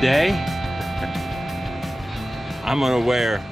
today I'm gonna wear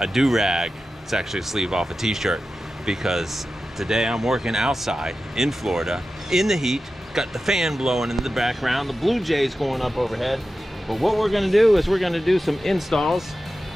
a do-rag. It's actually a sleeve off a t-shirt because today I'm working outside in Florida in the heat. Got the fan blowing in the background, the Blue Jays going up overhead. But what we're gonna do is we're gonna do some installs.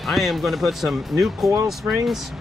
I am gonna put some new coil springs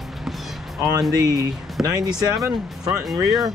on the 97 front and rear,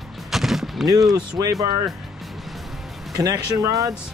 new sway bar connection rods,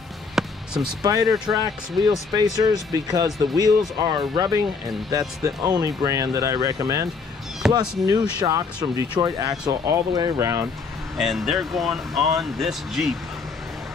some Spidertrax wheel spacers because the wheels are rubbing and that's the only brand that I recommend. Plus new shocks from Detroit Axle all the way around and they're going on this Jeep.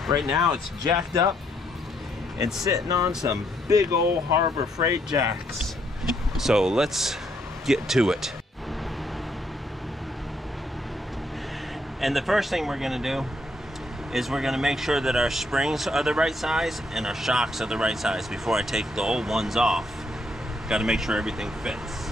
Right now it's jacked up and sitting on some big old Harbor Freight jacks. So let's get to it. And the first thing we're gonna do is we're gonna make sure that our springs are the right size and our shocks are the right size before I take the old ones off. Gotta make sure everything fits.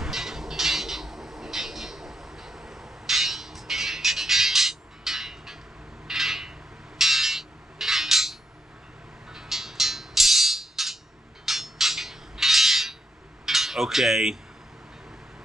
Okay,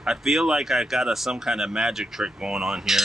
I feel like I got a, some kind of magic trick going on here.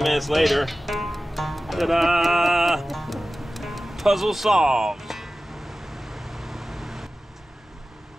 Ten minutes later, ta-da! Puzzle solved.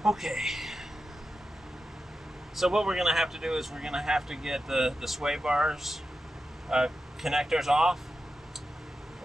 Okay. So what we're gonna have to do is we're gonna have to get the, the sway bars uh, connectors off.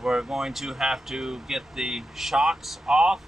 We're going to have to get the shocks off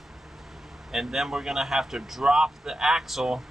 and then we're gonna have to drop the axle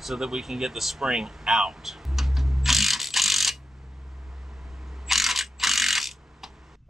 so that we can get the spring out.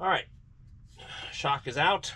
All right, shock is out.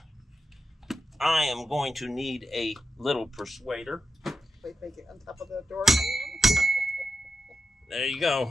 I am going to need a little persuader. Wait, make it on top of the door. There you go.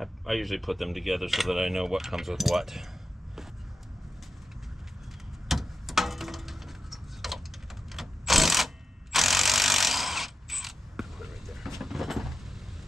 I, I usually put them together so that I know what comes with what.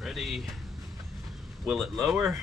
Ready? Will it lower?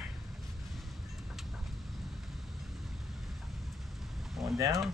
One down.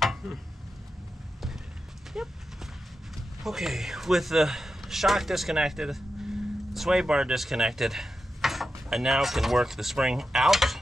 Hmm. Yep. Okay, with the shock disconnected, sway bar disconnected, I now can work the spring out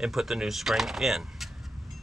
and put the new spring in.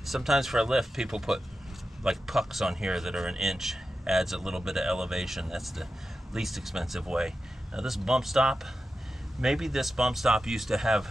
Sometimes for a lift, people put like pucks on here that are an inch, adds a little bit of elevation. That's the least expensive way. Now this bump stop, maybe this bump stop used to have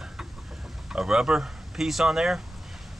a rubber piece on there,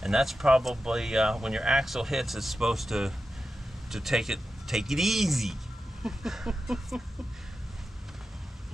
and that's probably uh, when your axle hits, it's supposed to to take it take it easy.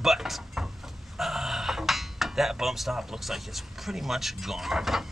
but that bump stop looks like it's pretty much gone.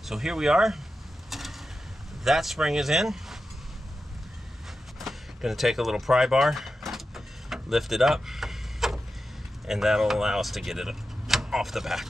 So here we are. That spring is in. Gonna take a little pry bar, lift it up, and that'll allow us to get it off the back.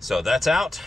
So that's out.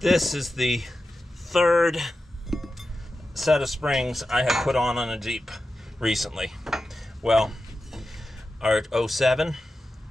This is the third set of springs I have put on on a Jeep recently. Well, our 07,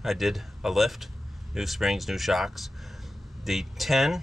I did a lift, new springs, new shocks. The 10,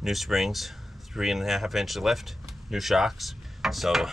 new springs, three and a half inch lift, new shocks. So,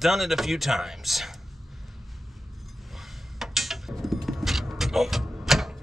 done it a few times. Oh,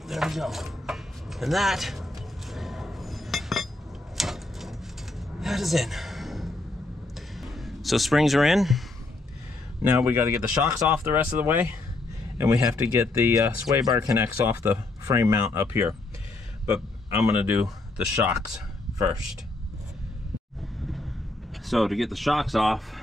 there we go. And that, that is in. So springs are in. Now we got to get the shocks off the rest of the way and we have to get the uh, sway bar connects off the frame mount up here. But I'm gonna do the shocks first. So to get the shocks off,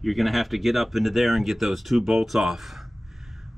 you're gonna have to get up into there and get those two bolts off.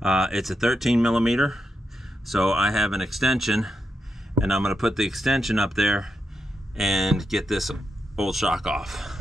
Uh, it's a 13 millimeter, so I have an extension and I'm gonna put the extension up there and get this old shock off.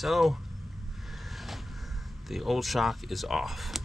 So the old shock is off.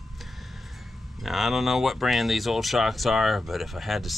Now I don't know what brand these old shocks are, but if I had to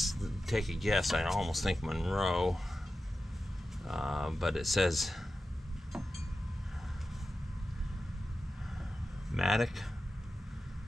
take a guess, I almost think Monroe. Uh, but it says Matic.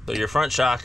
So your front shock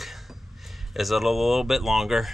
is a little, little bit longer,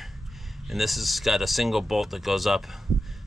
and this has got a single bolt that goes up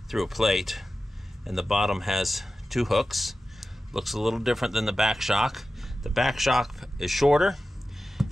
through a plate, and the bottom has two hooks looks a little different than the back shock. The back shock is shorter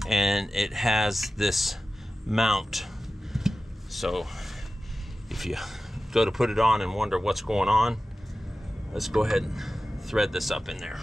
and it has this mount. So if you go to put it on and wonder what's going on, let's go ahead and thread this up in there.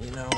You know,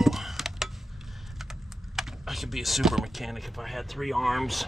could be a super mechanic if I had three arms.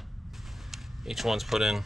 Each one's put in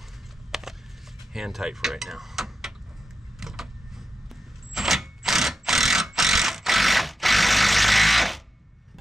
hand tight for right now.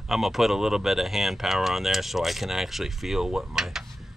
I'm gonna put a little bit of hand power on there so I can actually feel what my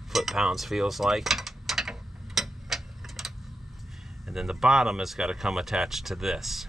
foot pounds feels like. And then the bottom has got to come attached to this.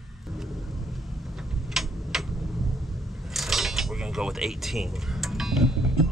So we're gonna go with 18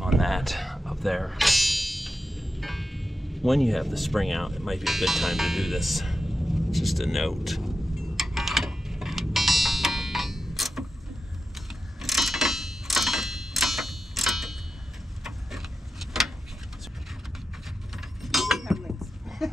on that up there. When you have the spring out, it might be a good time to do this. Just a note.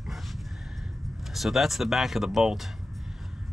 so that's the back of the bolt.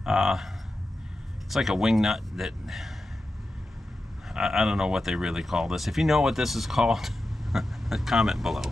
Uh, it's like a wing nut that I, I don't know what they really call this. If you know what this is called, comment below.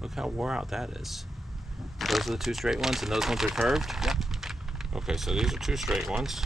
Look how wore out that is. Those are the two straight ones and those ones are curved? Yep. Okay, so these are two straight ones.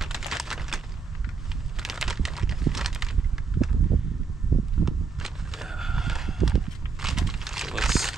So let's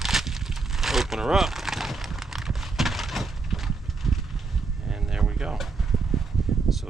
open her up.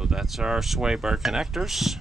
That's our sway bar connectors.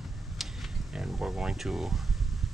And we're going to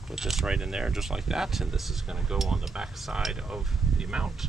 put this right in there just like that. And this is going to go on the back side of the mount.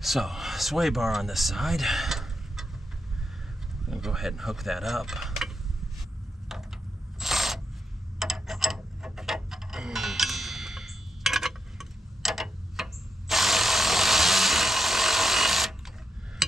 So, sway bar on this side ahead and hook that up.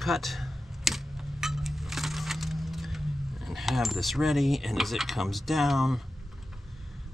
Cut and have this ready and as it comes down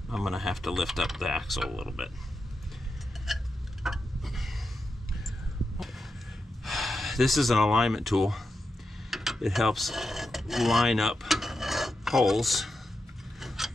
I'm gonna have to lift up the axle a little bit. This is an alignment tool. It helps line up holes.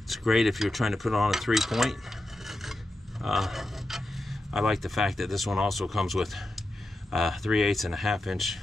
It's great if you're trying to put on a three point. Uh, I like the fact that this one also comes with uh, 3 eighths and a half inch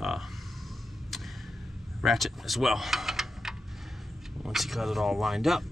uh, ratchet as well. Once you got it all lined up,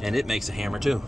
and it makes a hammer too.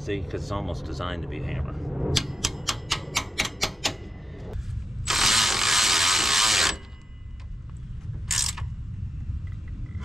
See, because it's almost designed to be a hammer.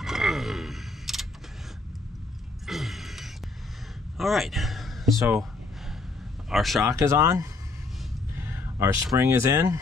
All right, so our shock is on, our spring is in,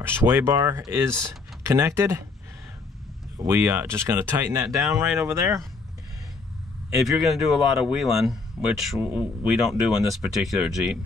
our sway bar is connected. We uh, just gonna tighten that down right over there if you're going to do a lot of wheeling, which we don't do in this particular Jeep,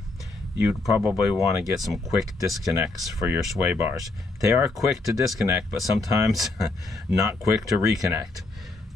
you'd probably want to get some quick disconnects for your sway bars. They are quick to disconnect, but sometimes not quick to reconnect.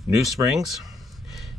New springs,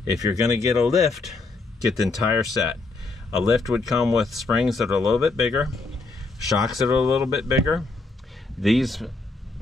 if you're going to get a lift, get the entire set. A lift would come with springs that are a little bit bigger, shocks that are a little bit bigger. These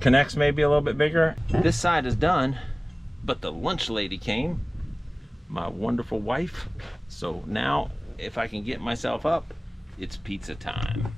connects may be a little bit bigger. This side is done, but the lunch lady came, my wonderful wife. So now, if I can get myself up, it's pizza time.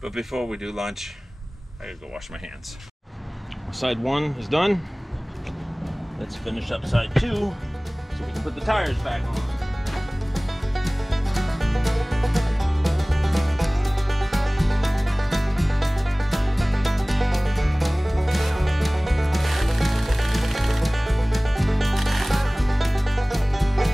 But before we do lunch, I gotta go wash my hands. Side one is done. Let's finish up side two so we can put the tires back on.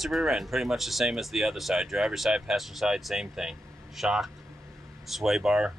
That's the rear end, pretty much the same as the other side. Driver side, passenger side, same thing. Shock, sway bar,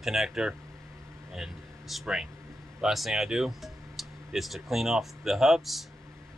connector, and spring. Last thing I do is to clean off the hubs,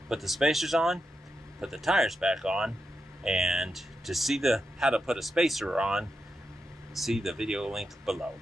put the spacers on, put the tires back on, and to see the how to put a spacer on, see the video link below.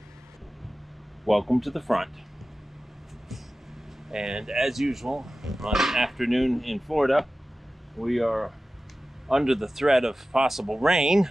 Welcome to the front. And as usual, on an afternoon in Florida, we are under the threat of possible rain.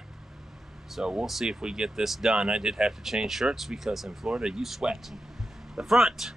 So we'll see if we get this done. I did have to change shirts because in Florida you sweat. The front.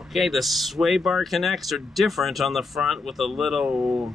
Okay, the sway bar connects are different on the front with a little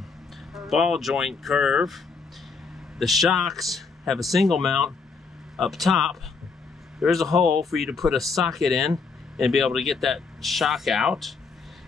ball joint curve. The shocks have a single mount up top. There's a hole for you to put a socket in and be able to get that shock out.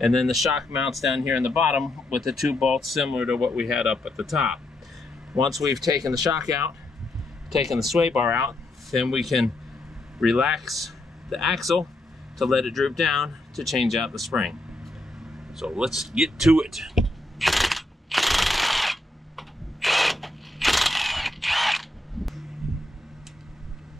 And then the shock mounts down here in the bottom with the two bolts similar to what we had up at the top. Once we've taken the shock out, taken the sway bar out, then we can relax the axle to let it droop down to change out the spring. So let's get to it.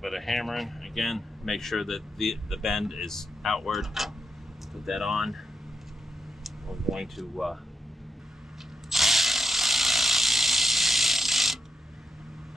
Put a hammer in again, make sure that the, the bend is outward. Put that on. I'm going to uh,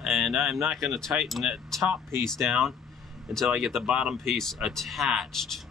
and I'm not going to tighten that top piece down until I get the bottom piece attached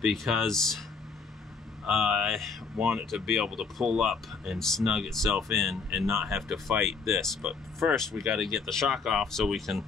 because I want it to be able to pull up and snug itself in and not have to fight this. But first we got to get the shock off so we can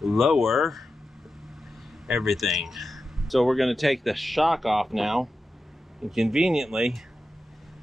lower everything. So we're going to take the shock off now and conveniently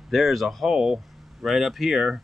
there's a hole right up here.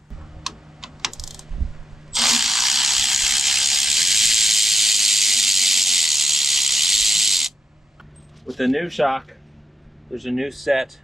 With the new shock there's a new set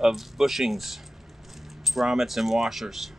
of bushings grommets and washers.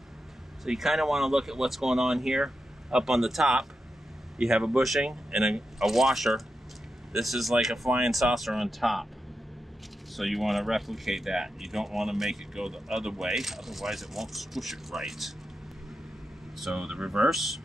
So you kind of want to look at what's going on here. Up on the top you have a bushing and a, a washer this is like a flying saucer on top. So you want to replicate that. You don't want to make it go the other way otherwise it won't squish it right. So the reverse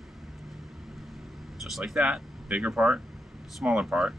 just like that bigger part smaller part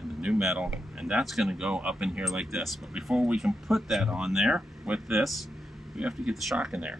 and the new metal and that's going to go up in here like this. But before we can put that on there with this we have to get the shock in there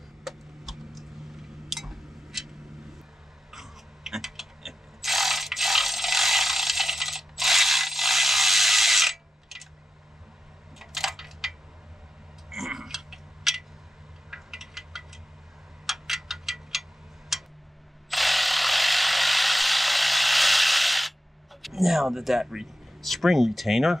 Now that that re- spring retainer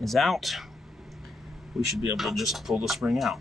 is out, we should be able to just pull the spring out.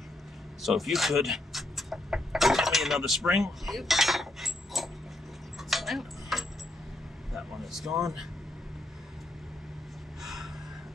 So if you could get me another spring. That one is gone.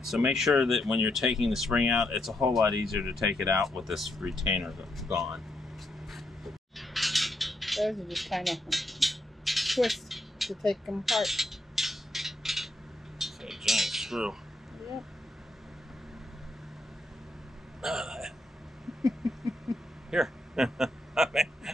So make sure that when you're taking the spring out, it's a whole lot easier to take it out with this retainer gone. Those are just kind of twist to take them apart. Screw. Yep. Here.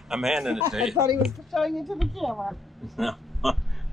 I'm handing it to you. I thought he was showing it to the camera. No,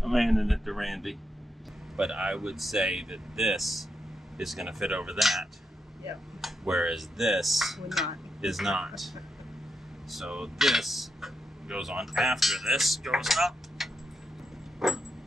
I'm handing it to Randy. But I would say that this is going to fit over that, Yep. whereas this not. is not. So this goes on after this goes up.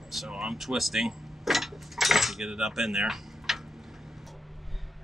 So I'm twisting to get it up in there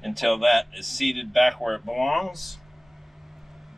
until that is seated back where it belongs.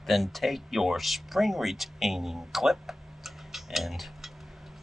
Then take your spring retaining clip and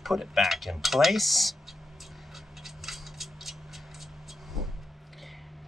put it back in place.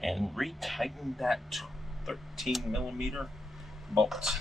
And retighten that 13 millimeter bolt.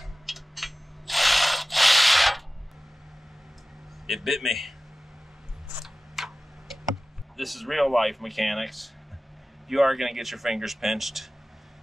It bit me. This is real life mechanics. You are going to get your fingers pinched.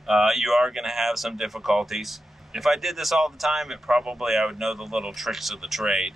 Uh, you are going to have some difficulties. If I did this all the time, it probably I would know the little tricks of the trade.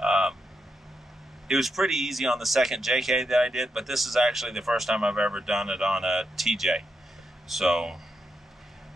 Um, it was pretty easy on the second JK that I did, but this is actually the first time I've ever done it on a TJ. So,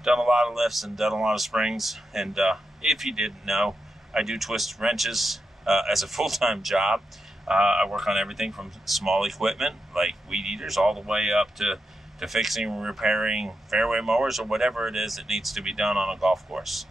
done a lot of lifts and done a lot of springs. And uh, if you didn't know, I do twist wrenches uh, as a full time job. Uh, I work on everything from small equipment like weed eaters all the way up to, to fixing and repairing fairway mowers or whatever it is that needs to be done on a golf course.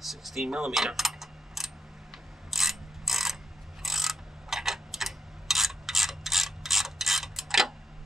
16 millimeter.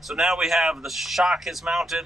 So now we have the shock is mounted,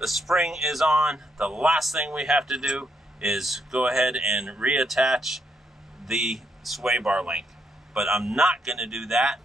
the spring is on. The last thing we have to do is go ahead and reattach the sway bar link. But I'm not going to do that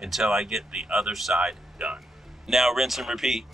until I get the other side done. Now rinse and repeat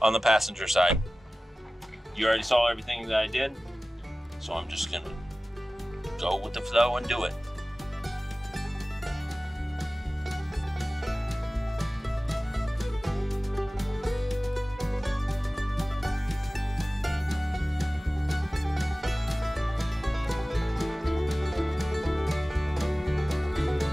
on the passenger side. You already saw everything that I did, so I'm just going to go with the flow and do it.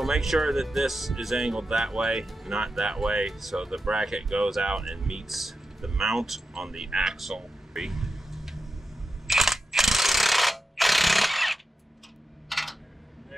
So make sure that this is angled that way, not that way, so the bracket goes out and meets the mount on the axle. There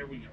we go.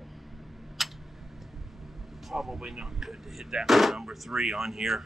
Probably not good to hit that number three on here.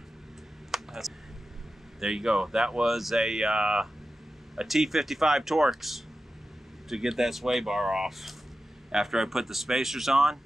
That's, there you go. That was a uh, a T55 Torx to get that sway bar off. After I put the spacers on,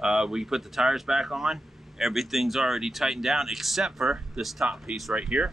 uh, we put the tires back on. Everything's already tightened down except for this top piece right here.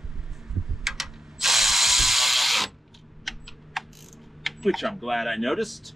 Which I'm glad I noticed.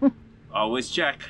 always check.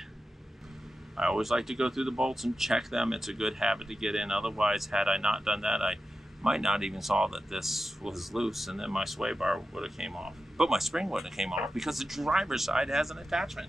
I always like to go through the bolts and check them. It's a good habit to get in. Otherwise, had I not done that, I might not even saw that this was loose and then my sway bar would have came off. But my spring wouldn't have came off because the driver's side has an attachment.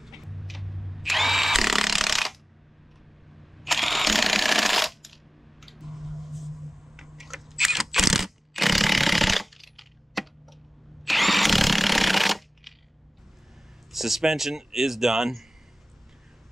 Suspension is done.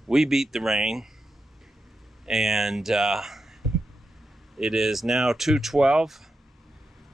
We beat the rain, and uh, it is now 212.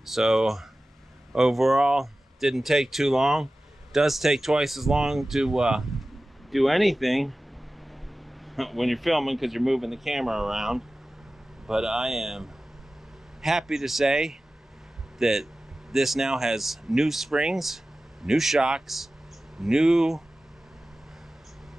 So overall, didn't take too long. Does take twice as long to uh, do anything, when you're filming because you're moving the camera around. But I am happy to say that this now has new springs, new shocks, new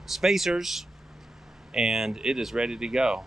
spacers, and it is ready to go.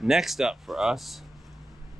Next up for us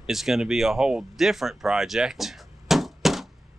is going to be a whole different project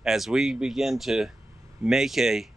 as we begin to make a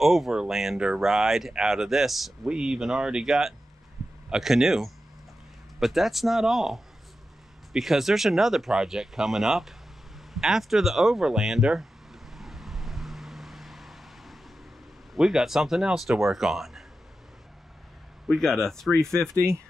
overlander ride out of this. We even already got a canoe. But that's not all. Because there's another project coming up after the overlander. We've got something else to work on. We got a 350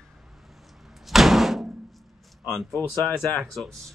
on full-size axles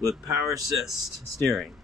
with power assist steering.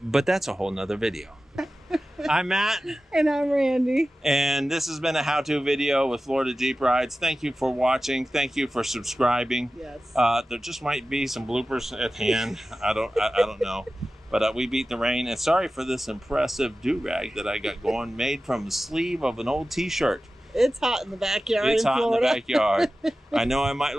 But that's a whole nother video. I'm Matt. And I'm Randy. And this has been a how-to video with Florida Jeep Rides. Thank you for watching. Thank you for subscribing. Yes. Uh, there just might be some bloopers at hand. I don't. I, I don't know. But uh, we beat the rain. And sorry for this impressive do rag that I got going, made from the sleeve of an old T-shirt. It's hot in the backyard. It's in hot Florida. in the backyard. I know I might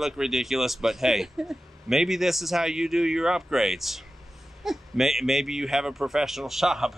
look ridiculous, but hey, maybe this is how you do your upgrades. May, maybe you have a professional shop.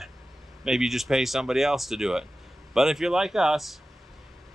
Maybe you just pay somebody else to do it. But if you're like us,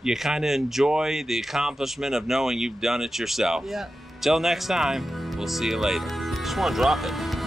you kind of enjoy the accomplishment of knowing you've done it yourself. Yeah. Till next time, we'll see you later. Just want to drop it.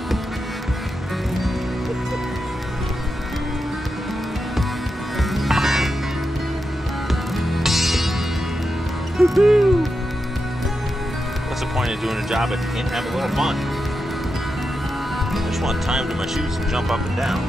What's the point of doing a job if you can't have a little fun? I just want time to my shoes and jump up and down.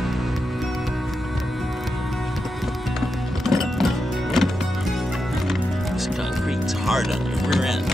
This concrete's hard on your rear end.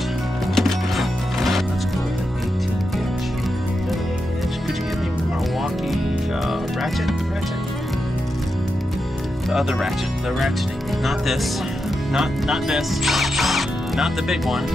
Let's go with an 18 inch. Could you give me Milwaukee uh, ratchet? Ratchet. The other ratchet. The ratcheting. Not this. Not not this. Not the big one.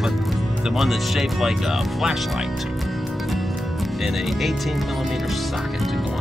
But the one that's shaped like a flashlight. And a 18 millimeter socket to go on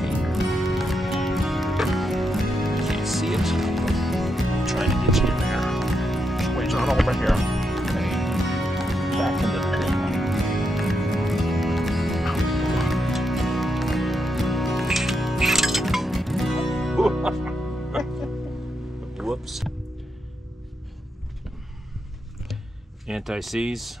Anti-seize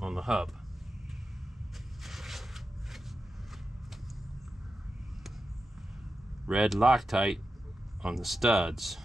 on the hub. Red Loctite on the studs.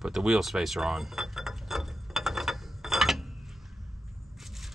Put the wheel spacer on.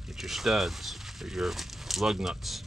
Get your studs or your lug nuts.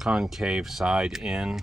Concave side in.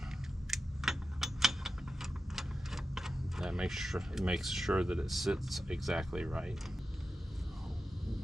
That makes sure makes sure that it sits exactly right.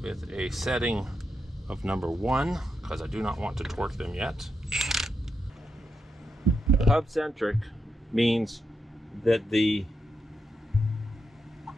With a setting of number one, because I do not want to torque them yet. Hub centric means that the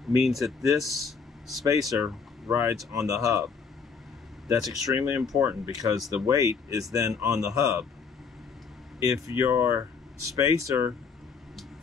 means that this spacer rides on the hub. That's extremely important because the weight is then on the hub. If your spacer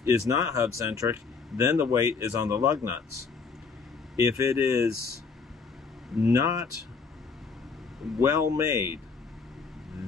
is not hub centric, then the weight is on the lug nuts. If it is not well made,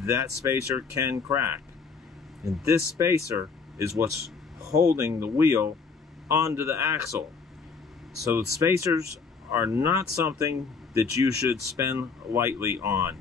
that spacer can crack. And this spacer is what's holding the wheel onto the axle. So spacers are not something that you should spend lightly on.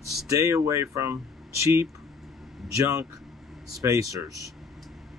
Stay away from cheap junk spacers.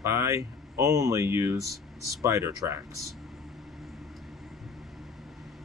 I only use Spidertrax.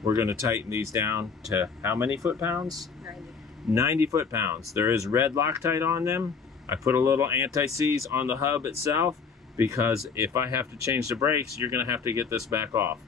We're going to tighten these down to how many foot pounds? 90. 90 foot pounds. There is red Loctite on them. I put a little anti-seize on the hub itself because if I have to change the brakes, you're going to have to get this back off.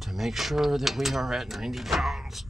To make sure that we are at 90 pounds.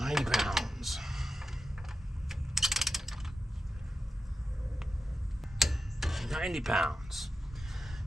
90 pounds. 90 pounds.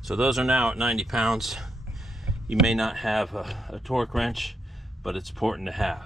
So those are now at 90 pounds. You may not have a, a torque wrench, but it's important to have.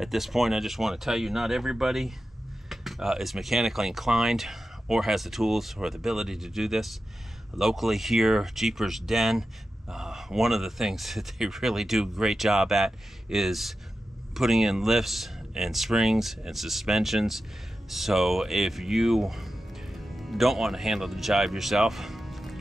At this point, I just want to tell you not everybody uh, is mechanically inclined or has the tools or the ability to do this. Locally here, Jeepers Den, uh, one of the things that they really do a great job at is putting in lifts and springs and suspensions. So if you don't want to handle the jive yourself,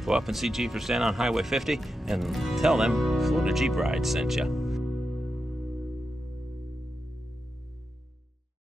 go up and see Jeepers Den on Highway 50 and tell them Florida Jeep Ride sent you.